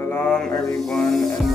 Salam everyone and